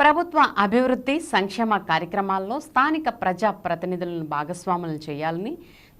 ప్రభుత్వ అభివృద్ధి సంక్షేమ కార్యక్రమాల్లో స్థానిక ప్రజా ప్రతినిధులను భాగస్వాములను చేయాలని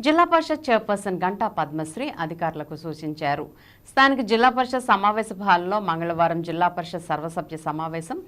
జిల్లా పరిషత్ చైర్పర్సన్ గంటా పద్మశ్రీ అధికారులకు సూచించారు. స్థానిక జిల్లా పరిషత్ సమావేశ హాల్లో మంగళవారం జిల్లా పరిషత్ సర్వసభ్య సమావేశం.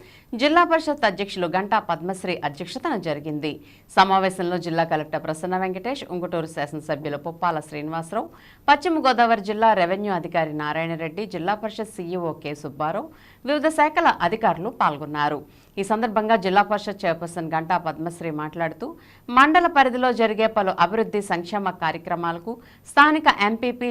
జిల్లా పరిషత్ అధ్యక్షులు గంటా పద్మశ్రీ అధ్యక్షతన జరిగింది. సమావేశంలో జిల్లా కలెక్టర్ ప్రసన్న వెంకటేష్ ఉంగుటూరు శాసనసభ్యులు పుప్పాల శ్రీనివాసరావు పశ్చిమ గోదావరి జిల్లా రెవెన్యూ అధికారి నారాయణరెడ్డి జిల్లా పరిషత్ సీఈఓ కె. సుబ్బారావు వివిధ శాఖల అధికారులు పాల్గొన్నారు. ఈ సందర్భంగా జిల్లా పరిషత్ చైర్పర్సన్ గంటా పద్మశ్రీ మాట్లాడుతూ మండల పరిధిలో జరిగే పలు అభివృద్ధి సంక్షేమ కార్యక్రమాలకు స్థానిక ఎంపీపీ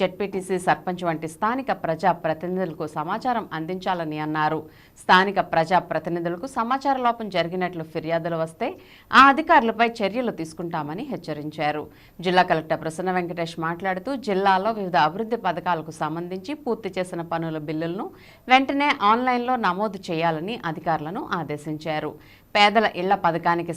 జెడ్పీటీసీ సర్పంచ్ వంటి స్థానిక ప్రజా ప్రతినిధులకు సమాచారం అందించాలని అన్నారు. స్థానిక ప్రజా ప్రతినిధులకు సమాచార లోపం జరిగినట్లు ఫిర్యాదులు వస్తే ఆ అధికారులపై చర్యలు తీసుకుంటామని హెచ్చరించారు. జిల్లా కలెక్టర్ ప్రసన్న వెంకటేష్ మాట్లాడుతూ జిల్లాలో వివిధ అభివృద్ధి పథకాలకు సంబంధించి పూర్తి చేసిన పనుల బిల్లులను వెంటనే ఆన్లైన్లో నమోదు చేయాలని అధికారులను ఆదేశించారు. పేదల ఇళ్ళ పథకానికి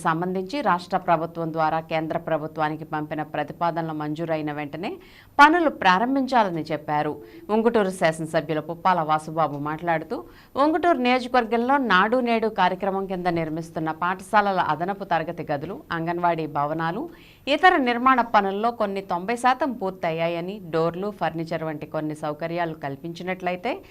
సంబంధించి రాష్ట్ర ప్రభుత్వం ద్వారా కేంద్ర ప్రభుత్వానికి పంపిన ప్రతిపాదనలు మంజూరైన వెంటనే పనులు ప్రారంభించాలని చెప్పారు. ఉంగుటూరు శాసనసభ్యులు పుప్పాల వాసుబాబు మాట్లాడుతూ ఉంగుటూరు నియోజకవర్గంలో నాడు నేడు కార్యక్రమం కింద నిర్మిస్తున్న పాఠశాలల అదనపు తరగతి గదులు అంగన్వాడీ భవనాలు ఇతర నిర్మాణ పనుల్లో కొన్ని తొంభై శాతం పూర్తయ్యాయని డోర్లు ఫర్నిచర్ వంటి కొన్ని సౌకర్యాలు కల్పించినట్లయితే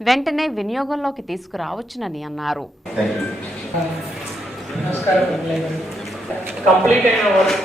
వెంటనే వినియోగంలోకి తీసుకురావచ్చునని అన్నారు. నమస్కారం కంప్లీట్ అయిన వర్క్.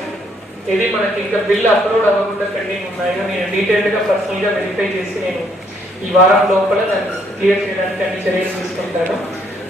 ఇది మనకి ఇంకా బిల్ అప్లోడ్ అవ్వకుండా పెండింగ్ ఉన్నాయో నేను డీటెయిల్డ్గా పర్సనల్గా వెరిఫై చేసి నేను ఈ వారం లోపల దాన్ని క్లియర్ చేయడానికి అన్ని చర్యలు తీసుకుంటాను.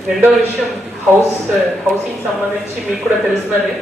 రెండో విషయం హౌస్ హౌసింగ్ సంబంధించి మీకు కూడా తెలిసినది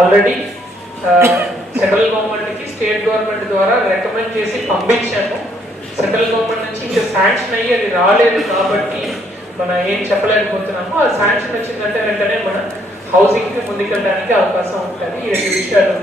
ఆల్రెడీ సెంట్రల్ గవర్నమెంట్కి స్టేట్ గవర్నమెంట్ ద్వారా రికమెండ్ చేసి పంపించాము సెంట్రల్ గవర్నమెంట్ నుంచి ఇంకా శాంక్షన్ అయ్యి అది రాలేదు కాబట్టి మనం ఏం చెప్పలేకపోతున్నామో ఆ శాంక్షన్ వచ్చిందంటే వెంటనే మన హౌసింగ్కి ముందుకెళ్ళడానికి అవకాశం ఉంటుంది. ఈ రెండు విషయాలు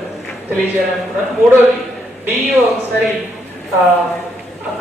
తెలియజేయాలనుకున్నాను. మూడోది డిఈఓ ఒకసారి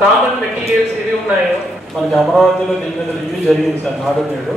కామన్ మెటీరియల్స్ ఏవి ఉన్నాయో? మనకి అమరావతిలో దీని మీద రివ్యూ జరిగింది సార్ నాడు నేడు.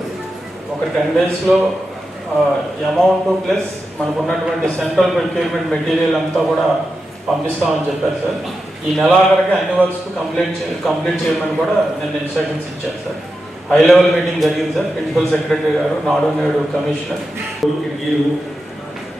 ఒక టెన్ డేస్లో అమౌంట్ ప్లస్ మనకు ఉన్నటువంటి సెంట్రల్ ప్రొక్యూర్మెంట్ మెటీరియల్ అంతా కూడా పంపిస్తామని చెప్పారు సార్. ఈ నెలాఖరికి అన్ని వర్క్స్ కంప్లీట్ కంప్లీట్ చేయమని కూడా నేను ఇన్స్ట్రక్షన్స్ ఇచ్చాను సార్. హై లెవెల్ మీటింగ్ జరిగింది సార్ ప్రిన్సిపల్ సెక్రటరీ గారు నాడు నేడు కమిషనర్ కిటికీలు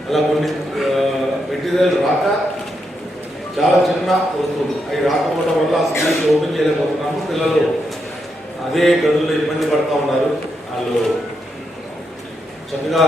అలా కొన్ని మెటీరియల్ రాక చాలా చిన్న వస్తువులు. అవి రాకపోవడం వల్ల స్కూల్స్ ఓపెన్ చేయలేకపోతున్నాము. పిల్లలు అదే గదుల్లో ఇబ్బంది పడుతూ ఉన్నారు. వాళ్ళు చక్కగా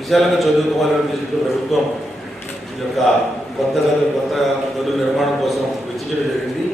విశాలంగా చదువుకోవాలని ఉద్దేశంతో ప్రభుత్వం ఈ యొక్క కొత్త గదులు కొత్త గదుల నిర్మాణం కోసం వెచ్చించడం జరిగింది.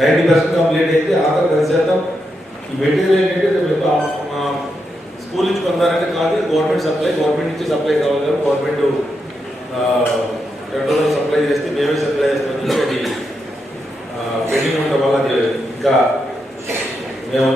నైంటీ పర్సెంట్ కంప్లీట్ అయితే ఆఖరి పది శాతం ఈ మెటీరియల్ ఏంటంటే రేపు స్కూల్ నుంచి పొందారంటే కాదు గవర్నమెంట్ సప్లై గవర్నమెంట్ నుంచి సప్లై కావాలి కదా గవర్నమెంట్ పెట్రోల్ సప్లై చేస్తే మేమే సప్లై చేస్తామని చెప్పి అది పెండింగ్ ఉండడం వల్ల అది ఇంకా మేము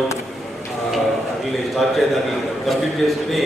అట్లని స్టార్ట్ చేయడానికి కంప్లీట్ చేసుకుని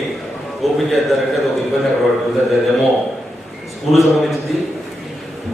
ఓపెన్ చేద్దారంటే అది ఒక ఇబ్బంది అక్కడ పడుతుంది. అది అదేమో స్కూల్ సంబంధించింది.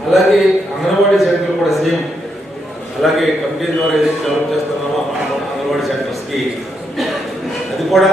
అలాగే అంగన్వాడీ సెంటర్ కూడా సేమ్. అలాగే కంపెనీ ద్వారా ఏదైతే డెవలప్ చేస్తున్నామో అంగన్వాడీ సెంటర్స్కి అది కూడా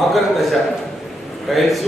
ఆఖరి దశ. టైల్స్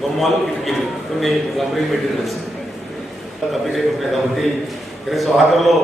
బొమ్మలు కిటికీలు. కొన్ని లంబరింగ్ మెటీరియల్స్. కంప్లీట్ అయిపోతున్నాయి కాబట్టి కనీసం ఆఖరిలో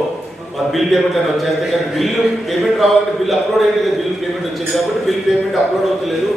మా బిల్ పేమెంట్ అని వచ్చేస్తే కానీ బిల్లు పేమెంట్ రావాలంటే బిల్ అప్లోడ్ అయ్యేది బిల్ పేమెంట్ వచ్చింది కాబట్టి బిల్ పేమెంట్ అప్లోడ్ అవుతలేదు.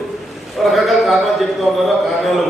రకరకాల కారణాలు చెప్తూ ఉన్నారు ఆ కారణాలు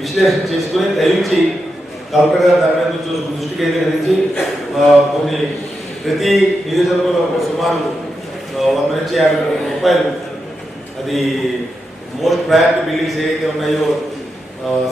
విశ్లేషణ చేసుకుని దయించి కలెక్టర్ గారు దాని మీద దృష్టి కేంద్రీకరించి కొన్ని ప్రతి నియోజకవర్గంలో ఒక సుమారు వంద నుంచి యాభై కోట్ల రూపాయలు అది మోస్ట్ ప్రయారిటీ బిల్డింగ్స్ ఏవైతే ఉన్నాయో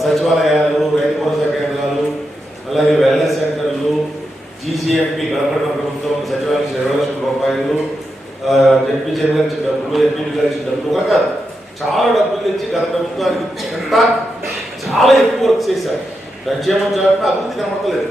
సచివాలయాలు రైతు భరోసా కేంద్రాలు అలాగే వెల్నెస్ సెంటర్లు జీసీఎంపీ గడపడ ప్రభుత్వం సచివాలయం ఇరవై లక్షల రూపాయలు జడ్పీ చైర్మన్ ఇచ్చిన డబ్బులు ఎంపీ గారు ఇచ్చిన డబ్బులు కాక చాలా డబ్బులు తెచ్చి గత ప్రభుత్వానికి చాలా ఎక్కువ వర్క్ చేశారు. సంక్షేమం చేయాలంటే అభివృద్ధి కనబడతలేదు.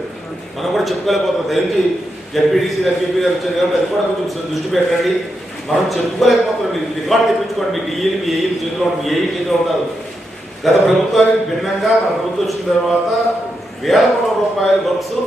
మనం కూడా చెప్పుకోలేకపోతాం దయచేసి జడ్పీటీసీ గారు ఎంపీ గారు వచ్చారు కాబట్టి అది కూడా కొంచెం దృష్టి పెట్టండి. మనం చెప్పుకోలేకపోతున్నాం మీరు. రికార్డు తెప్పించుకోండి. మీ డిఈలు మీ ఏఈలు చేతిలో మీ ఏఈ చేతిలో ఉంటారు. గత ప్రభుత్వానికి భిన్నంగా మన ప్రభుత్వం వచ్చిన తర్వాత వేల కోట్ల రూపాయల వర్క్స్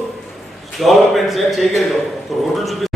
డెవలప్మెంట్స్ చేయగలిగాం. ఒక రోడ్లు చూపి